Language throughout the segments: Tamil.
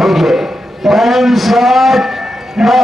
ஓகே. டைம் ஸ்டார்ட் நவ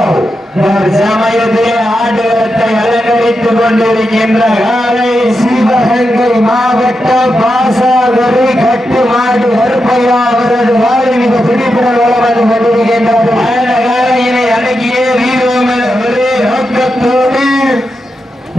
தற்சமயத்திலே ஆடுகளத்தை அலங்கரித்துக் கொண்டிருக்கின்ற காலை சிவகங்கை மாவட்ட பாசாவரி கட்டு மாடு கருப்பையா அவரது வாழ்விக துடிப்புடன் வளம் வந்து கொண்டிருக்கின்றார்கள் அந்த காலையினை அடக்கியே வீரம் ஒரே நோக்கத்தோடு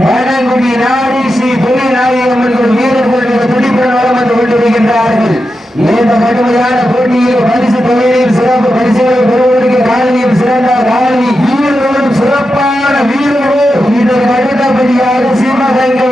வனங்குடி நாடி ஸ்ரீ புலிநாயகம் என்ற வீரர்களுடைய துடிப்புடன் வளம் வந்து கொண்டிருக்கின்றார்கள். இந்த கடுமையான போட்டியில் பரிசு தொகையில் சிறப்பு பரிசுகளை பெறுவதற்கு காலனியில் சிறந்த காலனி வீரர்களும் சிறப்பான வீரர்களும் இதற்கு அடுத்தபடியாக சிவகங்கை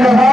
Amen.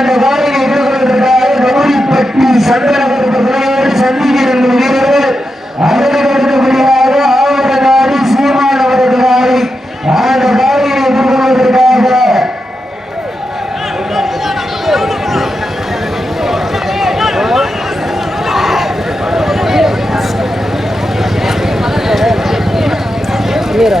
Mira,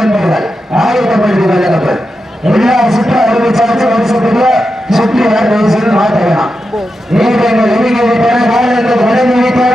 நண்பர்கள் ஆயுத பயிர்கள் வழங்கப்படும் எல்லா சுற்று அறிவிச்சாச்சு வருஷத்துக்குள்ள சுற்றி வரிசையில் மாற்ற வேணாம் நீங்க எண்ணிக்கை வைத்தார காலத்தை உடனே வைத்தார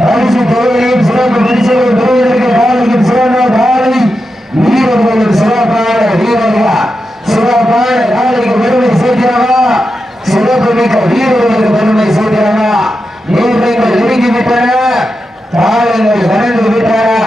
பரிசு தொழிலையும் சிறப்பு விரிசலும் பெறுவதற்கு காலையும் சிறந்த காலை வீரர்களும் சிறப்பான வீரர்களா சிறப்பான காலைக்கு பெருமை சேர்க்கிறவா சிறப்பு மிக்க வீரர்களுக்கு பெருமை சேர்க்கிறவா நீங்க எண்ணிக்கை விட்டார காலங்கள் கடந்து விட்டாரா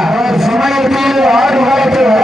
ஆறு காலத்தில்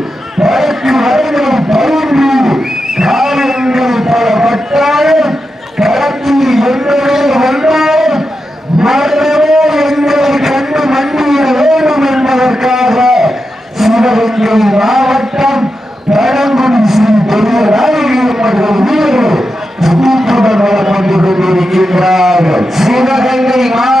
மாவட்டம் பழங்குடி ஸ்ரீ பெரிய நாயகியம்மன் வீரர்கள் சுற்றுப்புற கொண்டிருக்கின்றார்கள். சிவகங்கை மாவட்டம்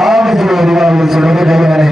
ராமசுரவாதிகள் சொல்வது போதுவனை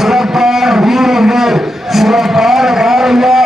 சிறப்பான வீரர்கள் சிறப்பான காலையா